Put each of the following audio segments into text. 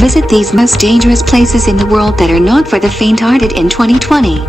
Visit these most dangerous places in the world that are not for the faint-hearted in 2020.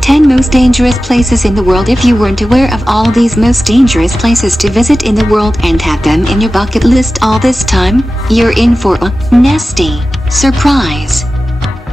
10 most dangerous places in the world if you weren't aware of all these most dangerous places to visit in the world and had them in your bucket list all this time, you're in for a nasty surprise.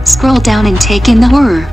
Scroll down and take in the horror.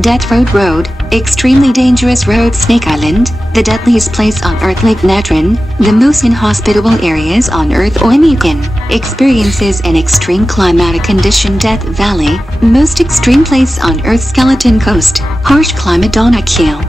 Death Road Road, extremely dangerous road Snake Island, the deadliest place on Earth Lake Natron, the most inhospitable areas on Earth Oymyakon, experiences an extreme climatic condition Death Valley, most extreme place on Earth Skeleton Coast, harsh climate Danakil.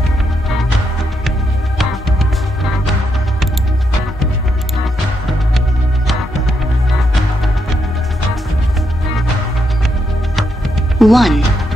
One.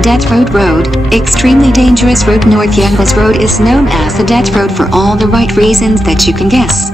Death Road Road, extremely dangerous road North Yungas Road is known as the Death Road for all the right reasons that you can guess.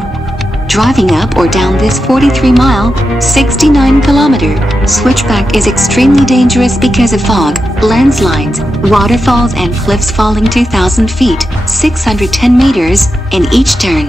Driving up or down this 43-mile, 69-kilometer switchback is extremely dangerous because of fog, landslides, waterfalls and cliffs falling 2,000 feet, 610 meters, in each turn.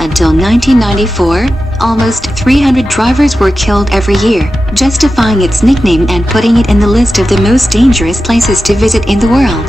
Until 1994, almost 300 drivers were killed every year, justifying its nickname and putting it in the list of the most dangerous places to visit in the world.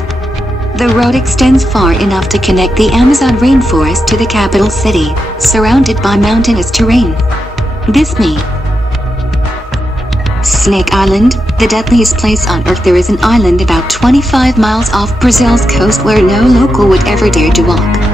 The road extends far enough to connect the Amazon rainforest to the capital city, surrounded by mountainous terrain. This me. Snake Island, the deadliest place on earth there is an island about 25 miles off Brazil's coast where no local would ever dare to walk.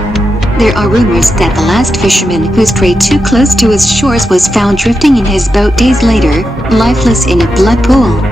There are rumors that the last fisherman who strayed too close to its shores was found drifting in his boat days later, lifeless in a blood pool.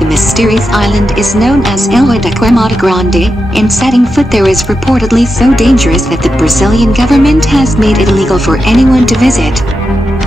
The mysterious island is known as Ilha da Queimada Grande, and setting foot there is reportedly so dangerous that the Brazilian government has made it illegal for anyone to visit.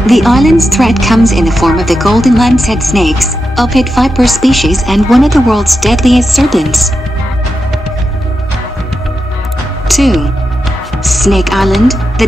The island's threat comes in the form of the golden lancehead snakes, a pit viper species and one of the world's deadliest serpents. 2. Snake Island, the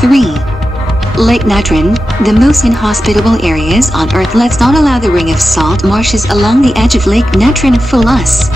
3. Lake Natron, the most inhospitable areas on Earth let's not allow the ring of salt marshes along the edge of Lake Natron fool us.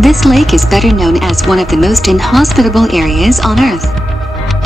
This lake is better known as one of the most inhospitable areas on Earth.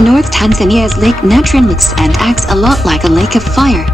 North Tanzania's Lake Natron looks and acts a lot like a lake of fire.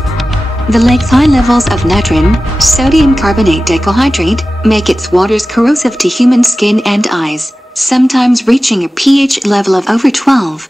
The lake's high levels of natron, sodium carbonate decahydrate, make its waters corrosive to human skin and eyes sometimes reaching a pH level of over 12.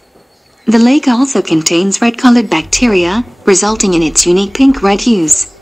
The lake also contains red-colored bacteria, resulting in its unique pink-red hues.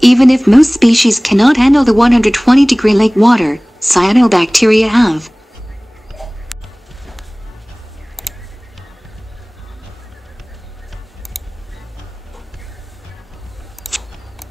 Even if most species cannot handle the 120-degree lake water, cyanobacteria have.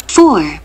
Four.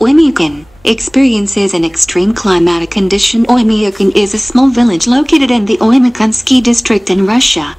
Oymyakon experiences an extreme climatic condition. Oymyakon is a small village located in the Oymyakon district in Russia.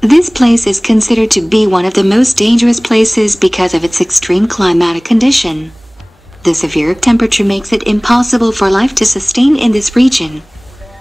This place is considered to be one of the most dangerous places because of its extreme climatic condition. The severe temperature makes it impossible for life to sustain in this region.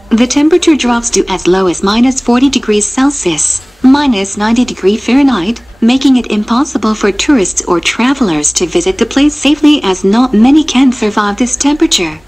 The temperature drops to as low as minus 40 degrees Celsius, minus 90 degree Fahrenheit, making it impossible for tourists or travelers to visit the place safely as not many can survive this temperature.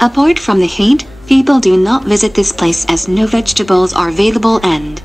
Apart from the heat, people do not visit this place as no vegetables are available and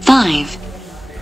Five.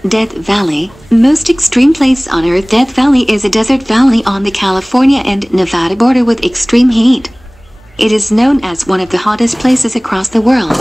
Death Valley, most extreme place on earth Death Valley is a desert valley on the California and Nevada border with extreme heat. It is known as one of the hottest places across the world.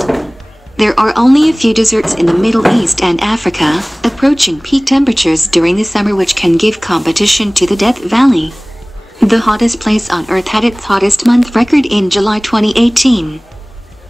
There are only a few deserts in the Middle East and Africa, approaching peak temperatures during the summer which can give competition to the Death Valley. The hottest place on Earth had its hottest month record in July 2018.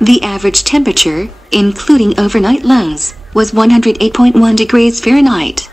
The average temperature, including overnight lows, was 108.1 degrees Fahrenheit.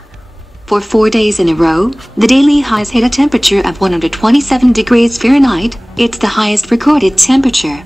For four days in a row, the daily highs hit a temperature of 127 degrees Fahrenheit, it's the highest recorded temperature.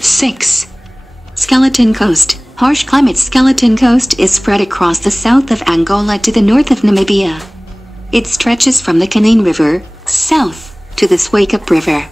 Six. Skeleton Coast. Harsh climate Skeleton Coast is spread across the south of Angola to the north of Namibia. It stretches from the Canaan River, south, to the Swakop River.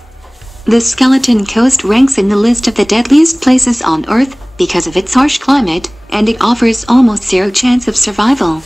The Skeleton Coast ranks in the list of the deadliest places on Earth because of its harsh climate, and it offers almost zero chance of survival.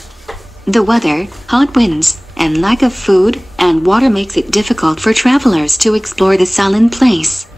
The weather, hot winds, and lack of food and water makes it difficult for travelers to explore the silent place.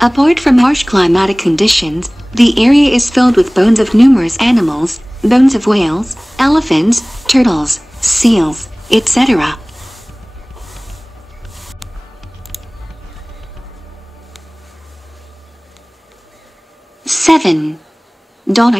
Apart from harsh climatic conditions, the area is filled with bones of numerous animals, bones of whales, elephants, turtles, seals, etc. Seven.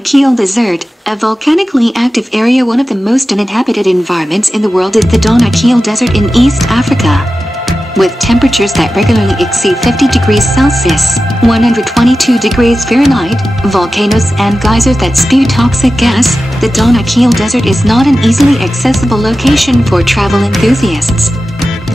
Keel Desert, a volcanically active area one of the most uninhabited environments in the world is the Danakil Desert in East Africa. With temperatures that regularly exceed 50 degrees Celsius, 122 degrees Fahrenheit, volcanoes and geysers that spew toxic gas, the Danakil Desert is not an easily accessible location for travel enthusiasts.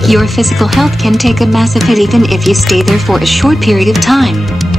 Your physical health can take a massive hit even if you stay there for a short period of time.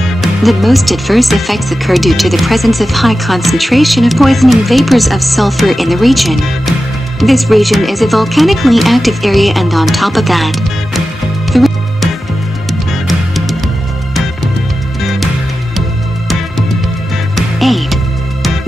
The most adverse effects occur due to the presence of high concentration of poisoning vapors of sulfur in the region. This region is a volcanically active area and on top of that.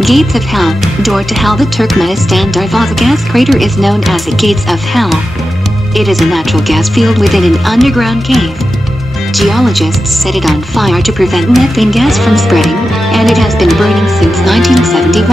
Gates of Hell, door to hell The Turkmenistan Darvaza gas crater is known as the Gates of Hell. It is a natural gas field within an underground cave. Geologists set it on fire to prevent methane gas from spreading, and it has been burning since 1971.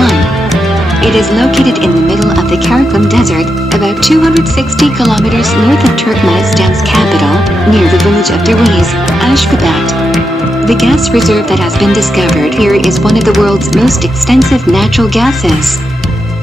It is located in the middle of the Karakum Desert, about 260 kilometers north of Turkmenistan's capital, near the village of Derweze, Ashgabat. The gas reserve that has been discovered here is one of the world's most extensive natural gases.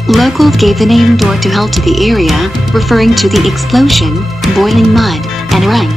Locals gave the name Door to Hell to the area, referring to the explosion, boiling mud, and rain.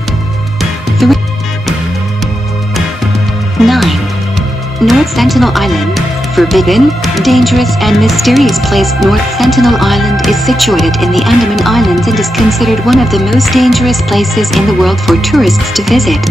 9. North Sentinel Island, forbidden, dangerous and mysterious place North Sentinel Island is situated in the Andaman Islands and is considered one of the most dangerous places in the world for tourists to visit.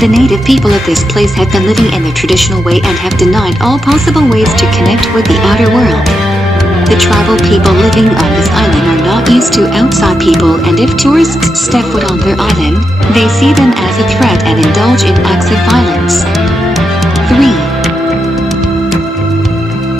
The native people of this place have been living in the traditional way and have denied all possible ways to connect with the outer world. The tribal people living on this island are not used to outside people and if tourists step foot on their island, they see them as a threat and indulge in acts of violence. 3.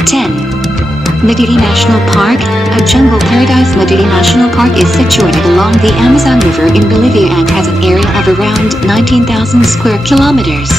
10. Madidi National Park, a jungle paradise Madidi National Park is situated along the Amazon River in Bolivia and has an area of around 19,000 square kilometers.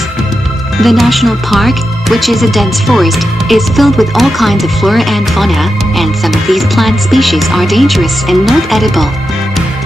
The national park, which is a dense forest, is filled with all kinds of flora and fauna, and some of these plant species are dangerous and not edible.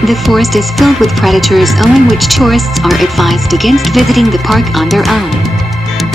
The forest is filled with predators owing which tourists are advised against visiting the park on their own.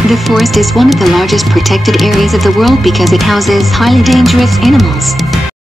The forest is one of the largest protected areas of the world because it houses highly dangerous animals.